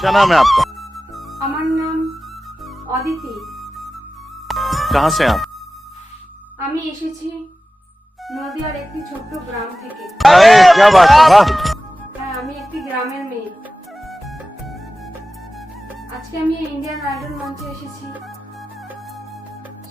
क्या नाम है आपका আমার নাম অদিতি कहाँ से हैं आप আমি এসেছি নদিয়ার একটি ছোট্ট গ্রাম থেকে अरे क्या बात है वाह হ্যাঁ আমি একটি গ্রামের মেয়ে আজকে আমি ইন্ডিয়ান আইডল মঞ্চে এসেছি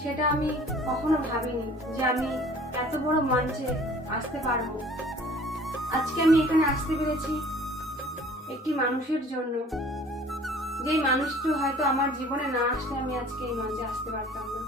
সেটা আমি কখনো ভাবিনি যে আমি এত বড় মঞ্চে আসতে পারবো আজকে আমি এখানে আসতে পেরেছি একটি মানুষের জন্য। যেই মানুষটি হয়তো আমার জীবনে না আসলে আমি আজকে এই মঞ্চে আসতে পারতাম না।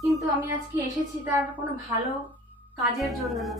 কিন্তু আমি আজকে এসেছি তার কোনো ভালো কাজের জন্য না।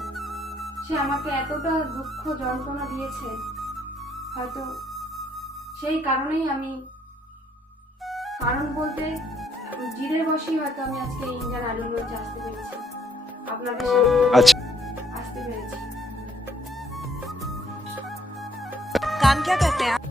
সে আমাকে এতটা দুঃখ যন্ত্রণা দিয়েছে। হয়তো সেই কারণেই আমি কারণ বলতে জিরে বসেই হয়তো আমি আজকে ইন্ডিয়ান আইডল মঞ্চে আসতে পেরেছি। আপনাদের সাথে আচ্ছা। আসতে পেরেছি। काम क्या करते हैं आप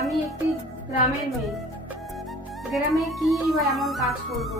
আমি একটি গ্রামের মেয়ে গ্রামে কি বা এমন কাজ করব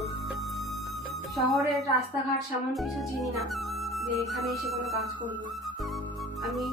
শহরের রাস্তাঘাট সেমন কিছু চিনি না যে এখানে এসে কোনো কাজ করব আমি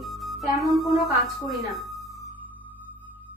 তেমন কোনো কাজ করি না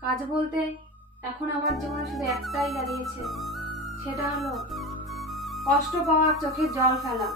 কাজ বলতে এখন আমার জীবনে শুধু একটাই দাঁড়িয়েছে সেটা হলো কষ্ট পাওয়া চোখের জল ফেলা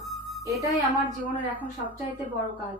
এটাই আমার জীবনের এখন সবচাইতে বড় কাজ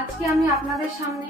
আজকে আমি আপনাদের সামনে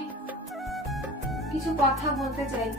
কিছু কথা বলতে চাই।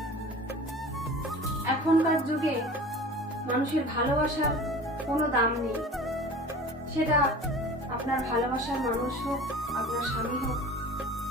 এখনকার যুগে মানুষের ভালোবাসার কোনো দাম নেই। সেটা আপনার ভালোবাসার মানুষ হোক, আপনার স্বামী হোক,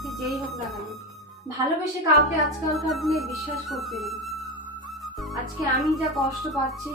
কি যেই হোক না কেন। ভালোবেসে কাউকে আজকালকার দিনে বিশ্বাস করতে নেই। আজকে আমি যা কষ্ট পাচ্ছি,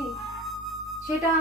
সেটা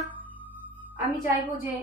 আমি চাইব যে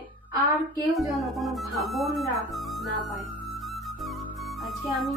আর কেউ যেন কোনো বোনরা না পায়। আজকে আমি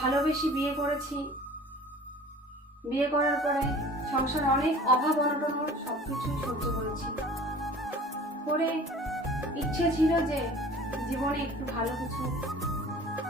ভালোবেসে বিয়ে করেছি। বিয়ে করার পরে সংসারে অনেক অভাব, অনটন সব কিছুই সহ্য করেছি। করে ইচ্ছে ছিল যে জীবনে একটু ভালো কিছু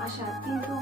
আসার। কিন্তু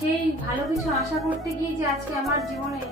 সেই ভালো কিছু আশা করতে গিয়ে যে আজকে আমার জীবনে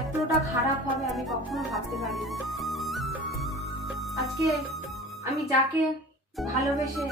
এতটা খারাপ হবে আমি কখনো ভাবতে পারিনি। আজকে আমি যাকে ভালোবেসে,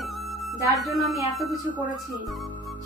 যার জন্য আমি এত কিছু করেছি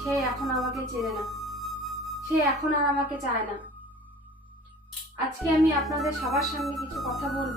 সে এখন আমাকে চেনে না। সে এখন আর আমাকে চায় না। আজকে আমি আপনাদের সবার সামনে কিছু কথা বলব।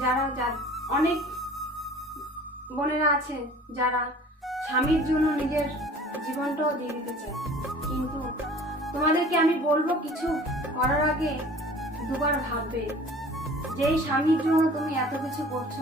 যারা অনেক বোনেরা আছে যারা স্বামীর জন্য নিজের জীবনটাও দিয়ে দিতে চায়। কিন্তু তোমাদেরকে আমি বলব কিছু করার আগে দুবার ভাববে যেই স্বামীর জন্য তুমি এত কিছু করছ,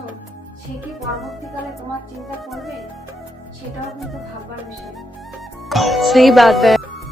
সে কি পরবর্তীকালে তোমার চিন্তা করবে? সেটাও কিন্তু ভাববার বিষয়।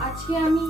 আজকে আমি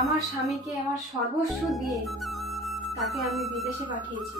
আমার স্বামীকে আমার সর্বস্ব দিয়ে তাকে আমি বিদেশে পাঠিয়েছি।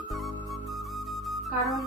কারণ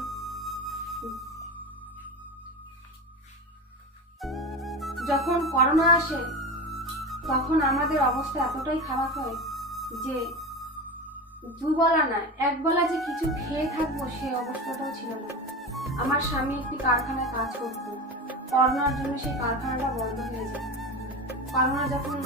যখন করোনা আসে তখন আমাদের অবস্থা এতটাই খারাপ হয় যে দুবেলা না একবেলা যে কিছু খেয়ে থাকব সে অবস্থাটাও ছিল না। আমার স্বামী একটি কারখানায় কাজ করতো। করোনার জন্য সেই কারখানাটা বন্ধ হয়ে যায়। করোনা যখন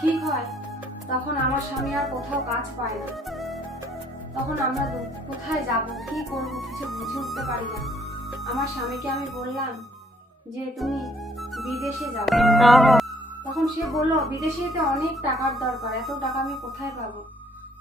ঠিক হয়, তখন আমার স্বামী আর কোথাও কাজ পায় না। তখন আমরা কোথায় যাব, কি করব কিছু বুঝে উঠতে পারি না। আমার স্বামীকে আমি বললাম যে, তুমি বিদেশে যাও। তখন সে বলল বিদেশে যেতে অনেক টাকার দরকার, এত টাকা আমি কোথায় পাবো?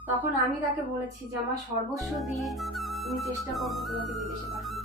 তখন আমি তাকে বলেছি যে, আমার সর্বস্ব দিয়ে তুমি চেষ্টা করব তোমাকে বিদেশে পাঠানো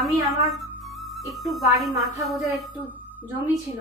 আমি আমার একটু বাড়ি মাথা গোজার একটু জমি ছিল।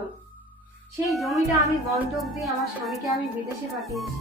সেই জমিটা আমি বন্ধক দিয়ে আমার স্বামীকে আমি বিদেশে পাঠিয়েছি।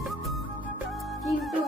কিন্তু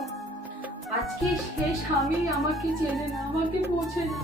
আজকে সে স্বামী আমাকে চেনে না, আমাকে পৌঁছে না।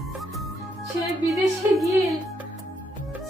সে বিদেশে গিয়ে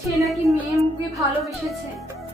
সে নাকি মেমকে ভালোবেসেছে।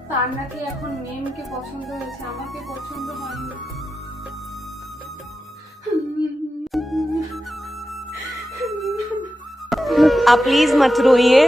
তার নাকি এখন মেমকে পছন্দ হয়েছে, আমাকে পছন্দ হয়নি। आप प्लीज मत रोइए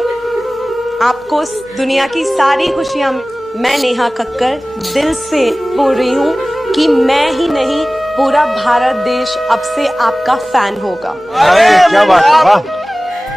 आपको इस दुनिया की सारी खुशियां मैं नेहा कक्कर दिल से बोल रही हूँ कि मैं ही नहीं पूरा भारत देश अब से आपका फैन होगा अरे क्या बात है वाह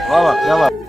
वाह वाह क्या बात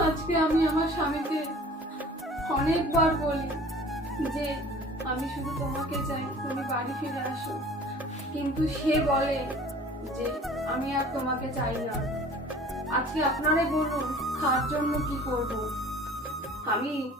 আজকে আমি আমার স্বামীকে অনেকবার বলি যে আমি শুধু তোমাকে চাই তুমি বাড়ি ফিরে আসো কিন্তু সে বলে যে আমি আর তোমাকে চাই না আজকে আপনারাই বলুন খাওয়ার জন্য কি করব? আমি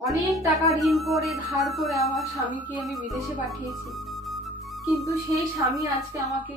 অনেক টাকা ঋণ করে, ধার করে আমার স্বামীকে আমি বিদেশে পাঠিয়েছি। কিন্তু সেই স্বামী আজকে আমাকে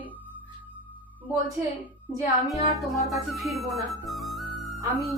বলছে যে, আমি আর তোমার কাছে ফিরবো না। আমি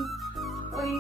ওই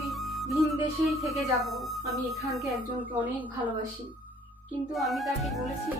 ভিন দেশেই থেকে যাব। আমি এখানকে একজনকে অনেক ভালোবাসি। কিন্তু আমি তাকে বলেছি,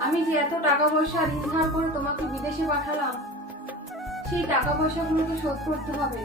আমি যে এত টাকা পয়সা ঋণ ধার করে তোমাকে বিদেশে পাঠালাম সেই টাকা পয়সাগুলোকে শোধ করতে হবে।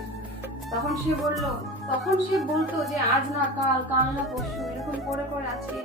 তখন সে বলল, তখন সে বলতো যে আজ না কাল কাল না পরশু, এরকম করে করে আজকে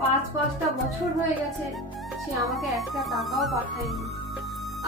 পাঁচ পাঁচটা বছর হয়ে গেছে, সে আমাকে একটা টাকাও পাঠায়নি।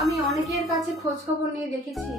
আমি অনেকের কাছে খোঁজ খবর নিয়ে দেখেছি,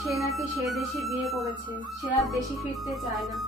সে নাকি সে দেশে বিয়ে করেছে, সে আর দেশে ফিরতে চায় না।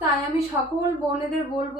তাই আমি সকল বোনেদের বলব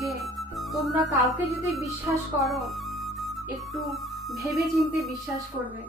যে, তোমরা কাউকে যদি বিশ্বাস করো, একটু ভেবে চিন্তে বিশ্বাস করবে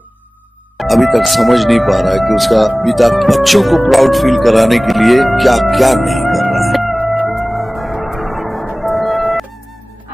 अभी तक समझ नहीं पा रहा है कि उसका पिता बच्चों को प्राउड फील कराने के लिए क्या क्या नहीं कर रहा है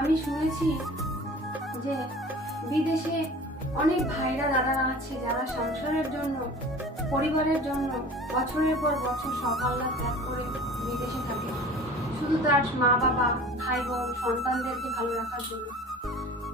আমি শুনেছি যে বিদেশে অনেক ভাইরা দাদারা আছে যারা সংসারের জন্য পরিবারের জন্য বছরের পর বছর সকাল্লা ত্যাগ করে বিদেশে থাকে শুধু তার মা বাবা ভাই বোন সন্তানদেরকে ভালো রাখার জন্য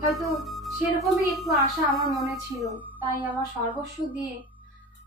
হয়তো সেরকমই একটু আশা আমার মনে ছিল। তাই আমার সর্বস্ব দিয়ে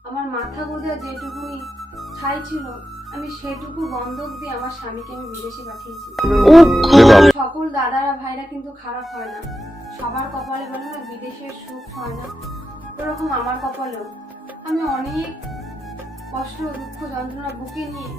আমার মাথা গোজা যেটুকুনি ঠাই ছিল আমি সেটুকু বন্ধক দিয়ে আমার স্বামীকে আমি বিদেশে পাঠিয়েছি। সকল দাদারা ভাইরা কিন্তু খারাপ হয় না। সবার কপালে বলে না বিদেশের সুখ হয় না। ওরকম আমার কপালেও। আমি অনেক কষ্ট দুঃখ যন্ত্রণা বুকে নিয়ে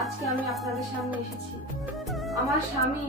আজকে আমি আপনাদের সামনে এসেছি। আমার স্বামী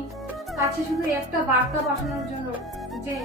কাছে শুধু একটা বার্তা পাঠানোর জন্য যে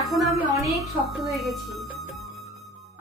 এখন আমি অনেক শক্ত হয়ে গেছি।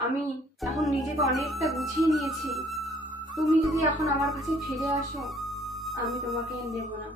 আমি এখন নিজেকে অনেকটা গুছিয়ে নিয়েছি। তুমি যদি এখন আমার কাছে ফিরে আসো আমি তোমাকে নেব না।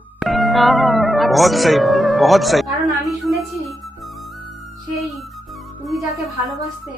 কারণ আমি শুনেছি সেই তুমি যাকে ভালোবাসতে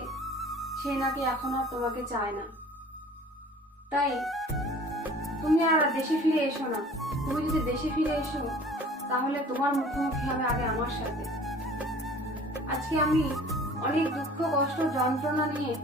সে নাকি এখন আর তোমাকে চায় না। তাই তুমি আর দেশে ফিরে এসো না। তুমি যদি দেশে ফিরে এসো তাহলে তোমার মুখোমুখি হবে আগে আমার সাথে। আজকে আমি অনেক দুঃখ, কষ্ট, যন্ত্রণা নিয়ে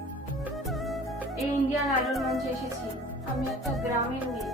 এই ইন্ডিয়ান আইডল মঞ্চে এসেছি। আমি একটা গ্রামের মেয়ে।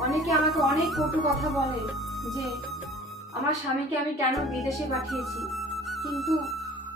অনেকে আমাকে অনেক কটু কথা বলে যে, আমার স্বামীকে আমি কেন বিদেশে পাঠিয়েছি? কিন্তু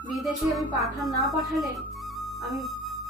বিদেশে আমি পাঠা, না পাঠালে আমি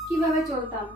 কীভাবে চলতাম?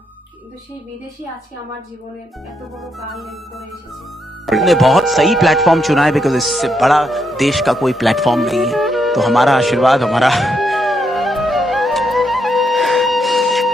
কিন্তু সেই বিদেশি আজকে আমার জীবনে এত বড় কাল করে এসেছে। ने बहुत सही प्लेटफॉर्म चुना है बिकॉज इससे बड़ा देश का कोई प्लेटफॉर्म नहीं है तो हमारा आशीर्वाद हमारा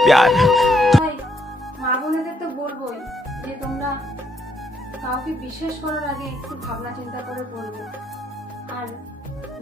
प्यार তাই মা বোনেদের তো বলবোই যে তোমরা কাউকে বিশ্বাস করার আগে একটু ভাবনা চিন্তা করে করবে আর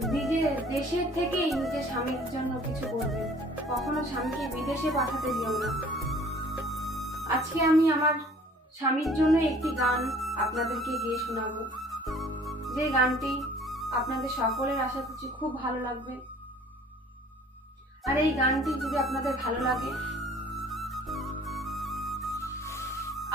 নিজের দেশের থেকেই নিজের স্বামীর জন্য কিছু করবে কখনো স্বামীকে বিদেশে পাঠাতে দিও না আজকে আমি আমার স্বামীর জন্য একটি গান আপনাদেরকে গিয়ে শোনাবো। যে গানটি আপনাদের সকলের আশা করছি খুব ভালো লাগবে। আর এই গানটি যদি আপনাদের ভালো লাগে,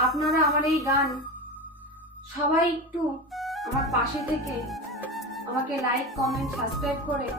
আপনারা আমার এই গান সবাই একটু আমার পাশে থেকে আমাকে লাইক কমেন্ট সাবস্ক্রাইব করে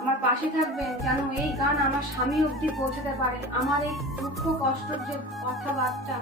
আমার পাশে থাকবেন যেন এই গান আমার স্বামী অবধি পৌঁছাতে পারে। আমার এই দুঃখ কষ্টর যে কথাবার্তা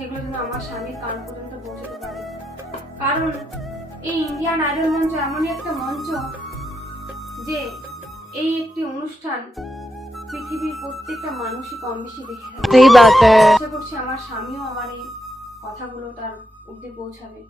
সেগুলো যেন আমার স্বামীর কান পর্যন্ত পৌঁছতে পারে। কারণ এই ইন্ডিয়ান আইডল মঞ্চ এমনই একটা মঞ্চ যে এই একটি অনুষ্ঠান পৃথিবীর প্রত্যেকটা মানুষই কম বেশি দেখে হ্যাঁ। আশা করছি আমার স্বামীও আমার এই কথাগুলো তার অব্দি পৌঁছাবে।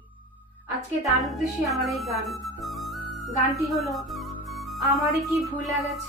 আজকে তার উদ্দেশ্যে আমার এই গান। গানটি হলো আমারে কি ভুল গেছ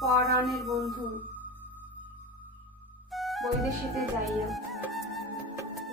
পরাণের বন্ধু? বৈদেশিতে যাইয়া।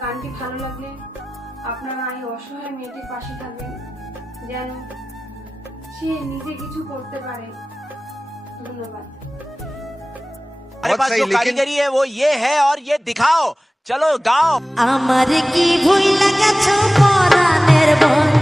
গানটি ভালো লাগলে আপনারা এই অসহায় মেয়েটির পাশে থাকবেন যেন সে নিজে কিছু করতে পারে ধন্যবাদ हमारे बहुत पास सही, जो लेकिन- कारीगरी है वो ये है और ये दिखाओ चलो गाओ আমার কি ভুই লাগাছ পরাণের বন্ধু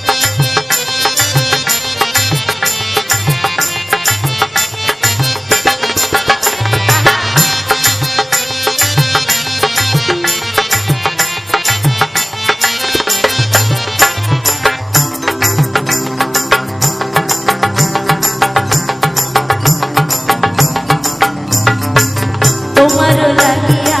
লাগিয়া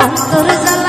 অন্তর জ্বালা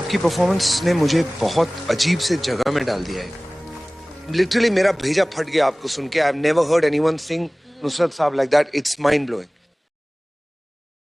आपकी परफॉर्मेंस ने मुझे बहुत अजीब से जगह में डाल दिया है। लिटरली मेरा भेजा फट गया आपको सुन के। I never heard anyone sing Nusrat sahab like that it's mind blowing